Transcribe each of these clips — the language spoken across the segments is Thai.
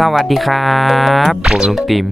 สวัสดีครับ ผมลุงติม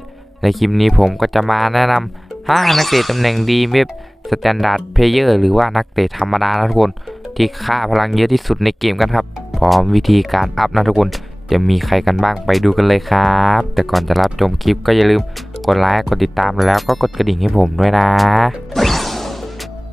ในคลิปนี้ผมก็จะมาแนะนำ5นักเตะตำแหน่งดีเว็บสแตนดาร์ดเพลเยอร์หรือว่านักเตะธรรมดานะทุกคน ที่ค่าพลังเยอะที่สุดในเกมกันครับ พร้อมวิธีการอัพนะทุกคน จะมีใครกันบ้างไปดูกันเลยครับ แต่ก่อนจะรับชมคลิปก็อย่าลืมกดไลค์กดติดตามแล้วก็กดกระดิ่งให้ผมด้วยนะ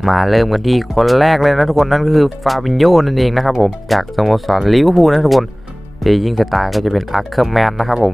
มาเริ่มกันที่คนแรกเลยนะทุกคนนั่นก็คือฟาบินโยนั่นเองนะครับผมจากสโมสรลิเวอร์พูลนะทุกคน เพลยิงสไตล์ก็จะเป็นอาร์เคอร์แมนนะครับผม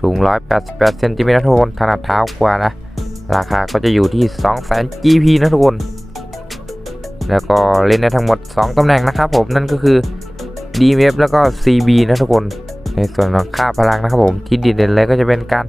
สูง 188เซนติเมตรทุกคนถนัดเท้ากว่านะ ราคาก็จะอยู่ที่ 200,000 GP นะทุกคน แล้วก็เล่นได้ทั้งหมด 2 ตำแหน่งนะครับผมนั่นก็คือ DMF แล้วก็ CB นะทุกคน ในส่วนของค่าพลังนะครับผมที่ดีเด่นเลยก็จะเป็นการ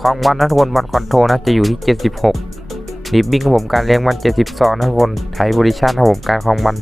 คลองบอลนะทุกคนบอลคอนโทรนะจะอยู่ที่ 76ดิบบิ้งครับผมการเลี้ยงบอล72นะทุกคนไทยบริชั่นครับผมการคลองบอล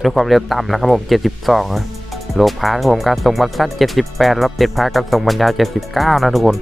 ด้วยความเร็วต่ำนะครับผม 72นะ โลพาสครับผมการส่งบอลสั้น78รับเต็ดพาสการส่งบอลยาว79 นะทุกคน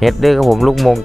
เฮดเดอร์ครับผมลูกมง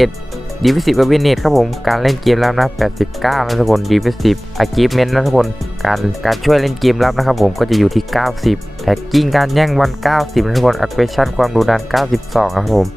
71ดีฟิสิบเวเนตครับผมการเล่นเกมรับนะ89 นะทุกคนดีฟิสิบอากีฟเมนนะทุกคนการการช่วยเล่นเกมรับนะครับผมก็จะอยู่ที่ 90แท็กกิ้งการแย่งบอล90 นะทุกคนอักเวชั่นความดุดัน 92นะครับผม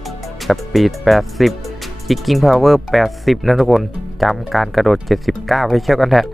สปีด 80คิกกิ้งพาวเวอร์ 80 นะทุกคนจำการกระโดด 79 ให้เชื่อกันแทะ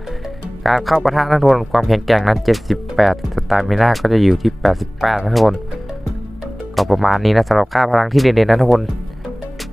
การเข้าประทะนักทนความแข็งแกร่งนั้น 78 สตามิน่าก็จะอยู่ที่ 88 นะทุกคนก็ประมาณนี้นะสำหรับค่าพลังที่เด่นๆนะทุกคน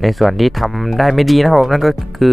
ในส่วนที่ทำได้ไม่ดีนะครับผมนั่นก็คือ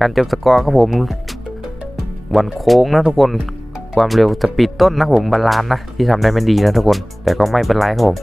การจบสกอร์ครับผมวันโค้งนะทุกคนความเร็วสปีดต้นนะผมบาลานนะที่ทำได้ไม่ดีนะทุกคน แต่ก็ไม่เป็นไรครับผม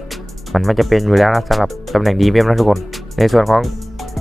มันไม่จะเป็นอยู่แล้วนะสำหรับตำแหน่งดีเมมนะทุกคน ในส่วนของ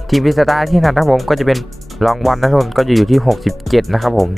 ทีมพิสตารที่ถนัดนะผมก็จะเป็นลองบอลนะทุกคนก็จะอยู่ที่ 67 นะครับผม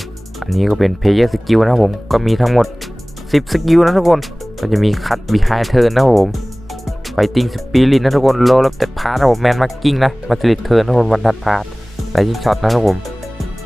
อันนี้ก็เป็น Player Skill นะครับผมก็มีทั้งหมด 10 สกิลนะทุกคนก็จะมีคั t Behind Turn นะครับผม Fighting Spirit นะทุกคน Low แล้วแต่พาร์นะผม Man Marking นะมา l ิ t Turn นะทุกคนวันทัดพาร์ Lightning Shot นะครับผม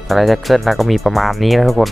สไลด์แจ็คเกิลนะก็มีประมาณนี้นะทุกคน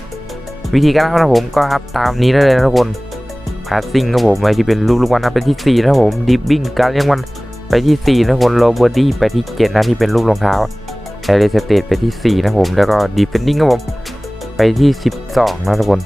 วิธีการนะผมก็อัพตามนี้ได้เลยนะทุกคน Passing ครับผมไรที่เป็นลูกลูกบอลนะเป็นที่ 4 นะผม Dipping การเลี้ยงมันไปที่ 4 นะทุกคน Low Body ไปที่ 7 นะที่เป็นลูกรองเท้า a i r State ไปที่ 4 นะผม แล้วก็ Defending ครับผม ไปที่ 12 นะทุกคน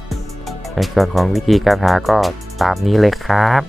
ในส่วนของวิธีการหาก็ตามนี้เลยครับ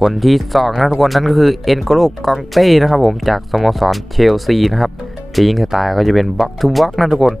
คนที่2นะทุกคนนั่นก็คือเอ็นโกโลกองเต้นะครับผมจากสโมสรเชลซีนะครับจะยิงสไตล์ก็จะเป็นบล็อกทูบล็อกนะทุกคน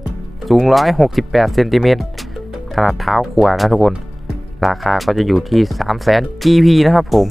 สูง 168เซนติเมตรขนาดเท้าขวานะทุกคน ราคาก็จะอยู่ที่ 3 0 0 0 0 0 GP นะครับผม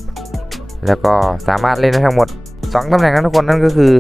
แล้วก็สามารถเล่นได้ทั้งหมด 2 ตำแหน่งนะทุกคนนั่นก็คือ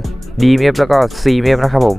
DMF แล้วก็ CMF นะครับผม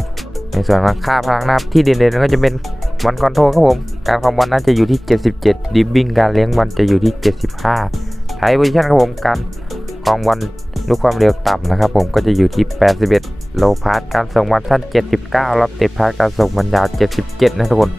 ในส่วนของค่าพลังน้ำที่เด่นๆก็จะเป็นบอลคอนโทรครับผม การคอมบอลน่าจะอยู่ที่ 77ดิบบิ้งการเลี้ยงบอลจะอยู่ที่ 75ไทยโพซิชันครับผมการคองบอล ด้วยความเร็วต่ำนะครับ ผมก็จะอยู่ที่ 81 โลพาสการส่งบอลสั้น 79 รับเตะพาสการส่งบอลยาว 77 นะทุกคน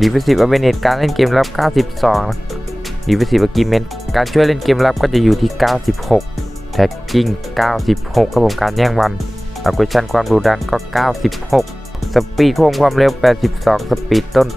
ดีฟิสิบอเวเนตการเล่นเกมรับ 92 นะดีฟิสิบอกิเมนการช่วยเล่นเกมรับก็จะอยู่ที่ 96 แท็กกิ้ง 96 ครับผมการแย่งบอลอัคชั่นความดุดันก็ 96 สปีดพ่วงความเร็ว 82 สปีดต้น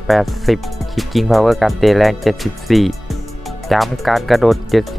80 คิกกิ้งพาวเวอร์การเตะแรง 74จัมป์การกระโดด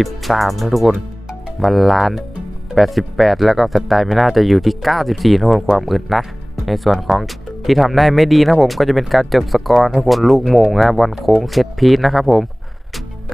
73 นะทุกคนบาลานซ์ 88 แล้วก็สไตล์ไม่น่าจะอยู่ที่ 94ทุกคนความอึดนะ ในส่วนของที่ทำได้ไม่ดีนะผมก็จะเป็นการจบสกอร์ทุกคนลูกโมงนะบอลโค้งเซตพีซนะครับผม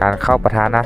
การเข้าประธานนะ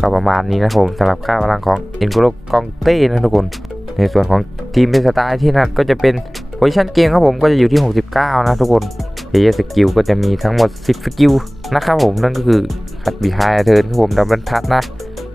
ก็ประมาณนี้นะผมสำหรับค่าพลังของอ็นโกโลกองเต้นะทุกคน ในส่วนของทีมเป็นสไตล์ที่นั่นก็จะเป็นโพซิชันเกมครับผมก็จะอยู่ที่ 69 นะทุกคนเพย์สกิลก็จะมีทั้งหมด 10 สกิลนะครับผมนั่นก็คือคัดบีไฮเทิร์นครับผมดับเบิลทัชนะ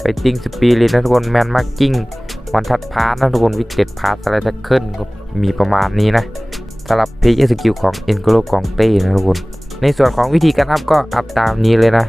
ไปติ้งสปีริตนะทุกคนแมนมาร์กิ้ง วันทัดพาร์นะทุกคนวิกเก็ตพาร์อะไรท็กเกิลก็มีประมาณนี้นะสำหรับเพย์สกิลของเอ็นโกโลกองเต้นะทุกคน ในส่วนของวิธีการอัพก็อัพตามนี้เลยนะ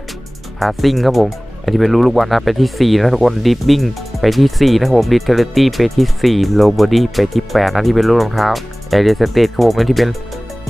พาสซิ่งครับผมอันที่เป็นลูลูกบอลนะไปที่ 4 นะทุกคนดิฟบิ้งไปที่ 4 นะผมดิเทเลตี้ไปที่ 4 โลบอดี้ไปที่ 8 นะที่เป็นลูรองเท้าแอเรียสเตทครับผมอันที่เป็น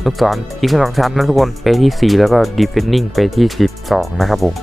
ลูกศรยิงขึ้นสองชั้นนะทุกคนไปที่ 4 แล้วก็ดิฟเฟนนิ่งไปที่ 12 นะครับผม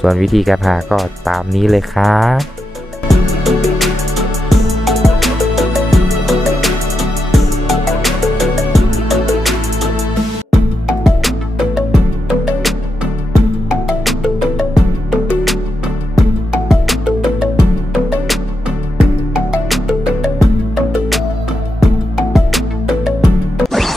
ส่วนวิธีการหาก็ตามนี้เลยครับ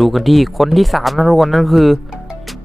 ดูกันที่คนที่3นะทุกคนนั่นคือ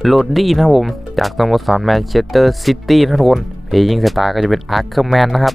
โรดดี้นะครับผม จากสโมสรแมนเชสเตอร์ซิตี้นะทุกคนเพย์ยิงสไตล์ก็จะเป็นอาร์เคอร์แมนนะครับ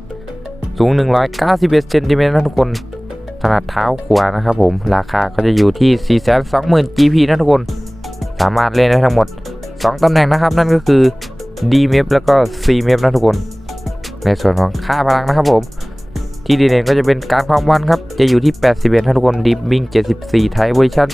สูง 191เซนติเมตรนะทุกคนถนัดเท้าขวานะครับผม ราคาก็จะอยู่ที่ 4 2 0 0 0 GP นะทุกคน สามารถเล่นได้ทั้งหมด 2ตำแหน่งนะครับ นั่นก็คือ D m a p แล้วก็ C m a p นะทุกคน ในส่วนของค่าพลังนะครับผม ที่ดีเด่นก็จะเป็นการความวันครับ จะอยู่ที่ 81นทุกคนดิฟบิ้ง74 ไทโพซิชั่น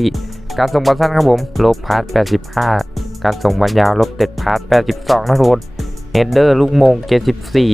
84 การส่งบอลสั้นครับผมลบพาร์ท85 การส่งบอลยาวลบเต็ดพาร์ท82นะทุกคนเฮดเดอร์ลูกโมง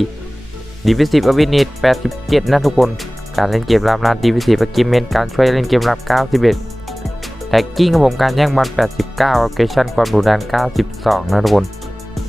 74ดิฟิสิฟอวินิต87นะทุกคน การเล่นเกมรับนัดดิฟิสิฟอกิเมนการช่วยเล่นเกมรับ 91แท็กกิ้งครับผมการแย่งบอล89ออเกชั่นความดุดัน 92 นะทุกคน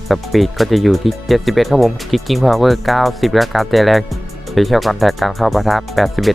สปีดก็จะอยู่ที่ 71 ครับผม คิกกิ้งพาวเวอร์ 90 และการเตะแรง เฟเชียลคอนแทคการเข้าปะทะ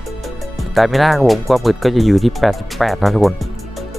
81 แต่ไม่น่าครับผมความอึดก็จะอยู่ที่ 88 นะทุกคน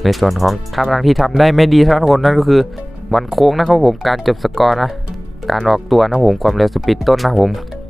ในส่วนของค่าพลังที่ทำได้ไม่ดีนะทุกคนนั่นก็คือบอลโค้งนะครับผมการจบสกอร์นะ การออกตัวนะผมความเร็วสปีดต้นนะผม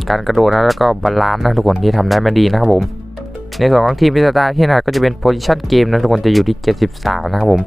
การกระโดดนะแล้วก็บาลานซ์นะทุกคนที่ทำได้ไม่ดีนะครับผมในส่วนของทีมพิซซ่าที่นัดก็จะเป็นโพซิชันเกมนะทุกคนจะอยู่ที่ 73 นะครับผม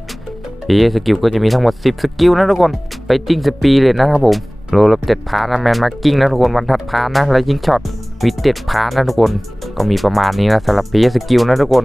พีสกิลก็จะมีทั้งหมด 10 สกิลนะทุกคนไปติ้งสปีเลยนะครับผม โลลบเต็ดพาร์นะแมนมาร์กิ้งนะทุกคนวันทัดพาร์นะ และยิงช็อตวิเต็ดพาร์นะทุกคนก็มีประมาณนี้นะสำหรับพีสกิลนะทุกคน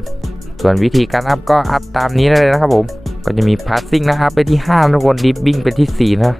ส่วนวิธีการอัพก็อัพตามนี้ได้เลยนะครับผม ก็จะมีพาสซิ่งนะอัพไปที่5นะทุกคนดิฟบิ้งไปที่ 4 นะ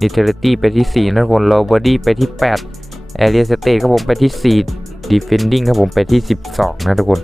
นิเทอร์ตี้ไปที่ 4 นะทุกคนโลบอดี้ไปที่8แอเรียสเตทครับผมไปที่ 4 Defending ครับผมไปที่ 12 นะทุกคน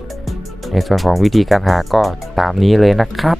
ในส่วนของวิธีการหาก็ตามนี้เลยนะครับ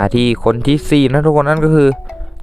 มาที่คนที่ 4 นะทุกคนนั่นก็คือ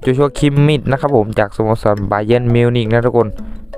โจชัวคิมมิดนะครับผมจากสโมสรไบเยนมิวนิกนะทุกคน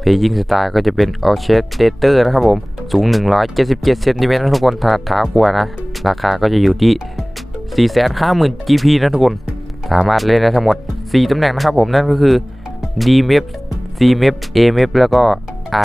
เพย์ยิงสไตล์ก็จะเป็นออเชสเตเตอร์นะครับผมสูง 177เซนติเมตรนะทุกคนถนัดเท้าขวานะ ราคาก็จะอยู่ที่ 450,000 GP นะทุกคน สามารถเล่นได้ทั้งหมด 4ตำแหน่งนะครับผมนั่นก็คือ D m f C m f A m f แล้วก็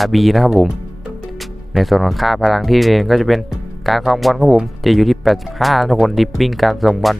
RB นะครับผม ในส่วนของค่าพลังที่เล่นก็จะเป็นการครองบอลครับผมจะอยู่ที่ 85นะทุกคนดิปปิ้งการส่งบอล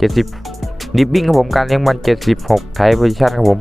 70ดิปปิ้งครับผมการเลี้ยงบอล76 ไทยโพซิชันครับผม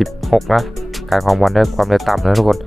86 นะ การครองบอลด้วยความเร็วต่ำนะทุกคน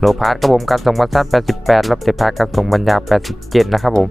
โลพาสครับผมการส่งบอลสั้น 88รับเตะพาสการส่งบอลยาว 87 นะครับผม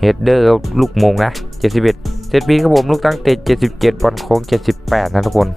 เฮดเดอร์ลูกมงนะ 71 เซตปีครับผมลูกตั้งเตะ77 บอลโค้ง 78 นะทุกคน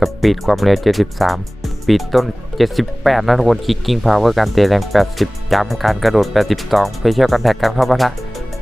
สปีดความเร็ว 73 ปีดต้น 78 นะทุกคนคิกกิ้งพาวเวอร์การเตะแรง 80จัมป์การกระโดด 82เพเชียลการแท็กการเข้าปะทะ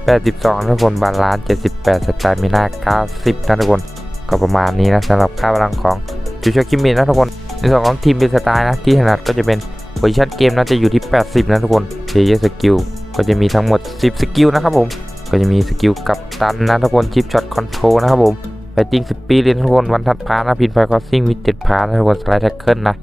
82นะทุกคนบาลานซ์78สไตล์มิน่า90 นะทุกคน ก็ประมาณนี้นะสำหรับค่าพลังของจูชคิมินนะทุกคน ในส่วนของทีมเป็นสไตล์นะ ที่ถนัดก็จะเป็นโพซิชั่นเกมนะจะอยู่ที่ 80 นะทุกคนเพย์เยอร์สกิลก็จะมีทั้งหมด 10 สกิลนะครับผม ก็จะมีสกิลกับตันนะทุกคนชิปช็อตคอนโทรลนะครับผมไปติ้งสปีดเลยนทุกคนวันทัดพานะพินไฟคอสซิ่งวิดเต็ดพานะทุกคนสไลด์แท็กเกิลนะ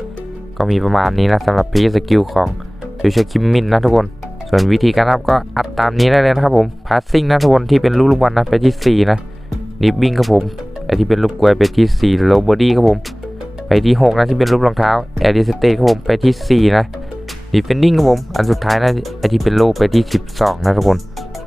ก็มีประมาณนี้นะสำหรับเพย์สกิลของจูชคิมมินนะทุกคน ส่วนวิธีการอัพก็อัพตามนี้ได้เลยนะครับผมพาสซิ่งนะทุกคนที่เป็นลูกลูกบอลนะไปที่ 4 นะนิบบิ้งครับผมไอที่เป็นลูกกลวยไปที่4โลบอดี้ครับผม ไปที่ 6 นะที่เป็นรูปรองเท้าแอร์ดิสเตทครับผมไปที่ 4 นะดิฟเฟนดิ้งครับผม อันสุดท้ายนะไอที่เป็นรูปไปที่ 12 นะทุกคน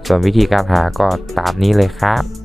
ส่วนวิธีการหาก็ตามนี้เลยครับ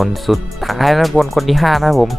คนสุดท้ายนะทุกคนคนที่ 5 นะครับผม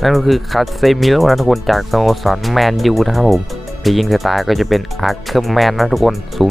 นั่นก็คือคาเซมิโร่นะทุกคนจากสโมสรแมนยูนะครับผมเพย์ยิงสไตล์ก็จะเป็นอาร์เคอร์แมนนะทุกคนสูง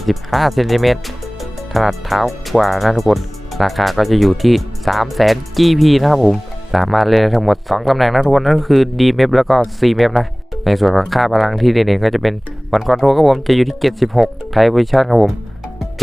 185เซนติเมตรถนัดเท้ากว่านะทุกคนราคาก็จะอยู่ที่ 3 0 0 0 0 0 GP นะครับผม สามารถเล่นทั้งหมด 2 ตำแหน่งนะทุกคนนั่นก็คือ D m f แล้วก็ C m f นะ ในส่วนของค่าพลังที่เด่นๆก็จะเป็นบอลคอนโทรครับผมจะอยู่ที่ 76 ไทโพซิชันครับผม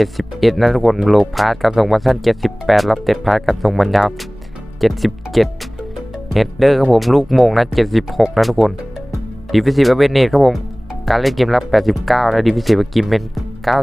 71 นะทุกคนโลพาสการส่งบอลสั้น 78 รับเต็ดพาสการส่งบอลยาว 77เฮดเดอร์ครับผมลูกโมงนะ 76 นะทุกคนดิฟิซิฟเอเวนเนตครับผมการเล่นเกมรับ 89 นะดิฟิซิฟเกมเป็น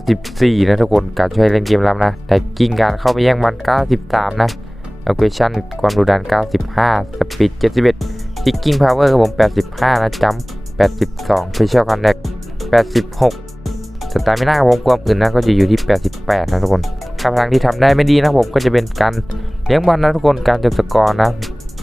94 นะทุกคนการช่วยเล่นเกมรับนะ แต่กิ้งการเข้าไปแย่งมัน 93 นะอ g เ e ชั่นความดุดัน 95 สปีด 71ทิกกิ้งพาวเวอร์ครับผม 85 นะจัม82เฟเชียลคอนแทค86 สตาร์มิน่าผมความอื่นนะก็จะอยู่ที่ 88 นะทุกคนค่าพลังที่ทำได้ไม่ดีนะผมก็จะเป็นการเลี้ยงบอลนะทุกคนการจบสกอร์นะ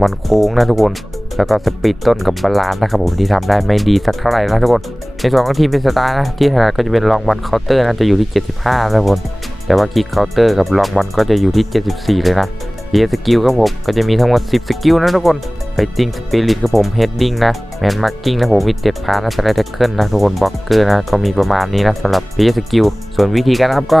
บอลโค้งนะทุกคนแล้วก็สปีดต้นกับบาลานซ์นะครับผมที่ทำได้ไม่ดีสักเท่าไหร่นะทุกคน ในส่วนของทีมเป็นสไตล์นะที่ถนัดก็จะเป็นลองบอลเคาน์เตอร์นะจะอยู่ที่ 75 นะทุกคน แต่ว่าคิกเคาน์เตอร์กับลองบอลก็จะอยู่ที่ 74 เลยนะเยสกิลครับผมก็จะมีทั้งหมด 10 สกิลนะทุกคน ฟติ้งสปิริตครับผมเฮดดิ้งนะแมนมาร์กิ้งนะผมมีเต็ดพาร์นะสไลด์แท็กเกิลนะทุกคนบล็อกเกอร์นะก็มีประมาณนี้นะสำหรับเพย์สกิลส่วนวิธีการนะครับก็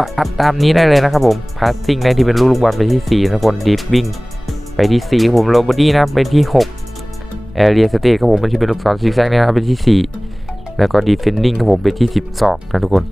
อัดตามนี้ได้เลยนะครับผมพาสซิ่งในที่เป็นลูกลูกบอลไปที่4นะทุกคนดีฟวิ่งไปที่4ครับผมโรบอดี้นะไปที่6แอเรียสเตทครับผมเป็นที่เป็นลูกศรซิกแซกเนี่ยนะครับเป็นที่ 4 แล้วก็ดีเฟนดิ้งครับผมเป็นที่ 12 นะทุกคน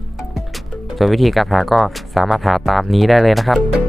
ส่วนวิธีการหาก็สามารถหาตามนี้ได้เลยนะครับ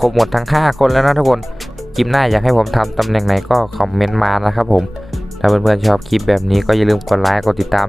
ครบหมดทั้ง 5 คนแล้วนะทุกคนคลิปหน้าอยากให้ผมทำตำแหน่งไหนก็คอมเมนต์มานะครับผมถ้าเพื่อนๆชอบคลิปแบบนี้ก็อย่าลืมกดไลค์กดติดตาม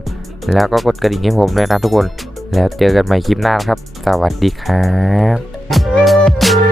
แล้วก็กดกระดิ่งให้ผมด้วยนะทุกคน แล้วเจอกันใหม่คลิปหน้านะครับ สวัสดีครับ